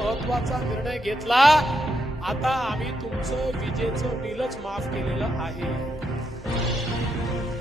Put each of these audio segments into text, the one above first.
महत्त्वाचा निर्णय घेतला. आता आम्ही तुमचं विजेचं बिलच माफ केलेलं आहे.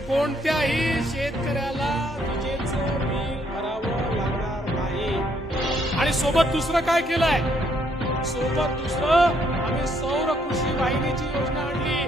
कोणत्याही शेतकऱ्याला विजेचं बिल भरावं लागणार नाही. आणि सोबत दुसरं काय केलंय? सोबत दुसरं आम्ही सौर कृषी वाहिनीची योजना आणली.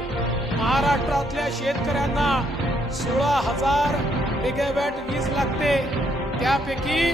महाराष्ट्रातल्या शेतकऱ्यांना सोळा हजार मेगावॅट वीज लागते. त्यापैकी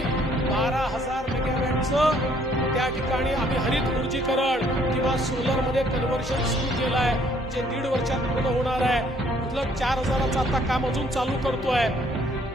बारा हजार मेगावॅटचं त्या ठिकाणी आम्ही हरित ऊर्जीकरण किंवा सोलरमध्ये कन्व्हर्शन सुरू केलं आहे जे दीड वर्षात पूर्ण होणार आहे. कुठलं चार हजाराचं आता काम अजून चालू करतोय.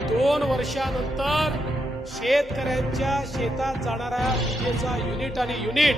दोन वर्षानंतर शेतकऱ्यांच्या शेतात जाणाऱ्या विजेचा युनिट आणि युनिट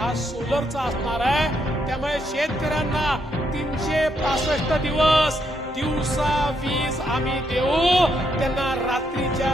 हा सोलरचा असणार आहे. त्यामुळे शेतकऱ्यांना तीनशे पासष्ट दिवस दिवसा वीज आम्ही देऊ. त्यांना रात्रीच्या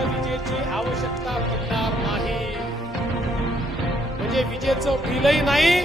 म्हणजे विजेचं बिलही नाही.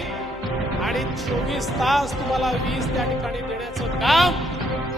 आणि चोवीस तास तुम्हाला वीज त्या ठिकाणी देण्याचं काम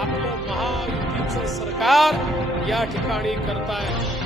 आपलं महायुतीचं सरकार या ठिकाणी करताय.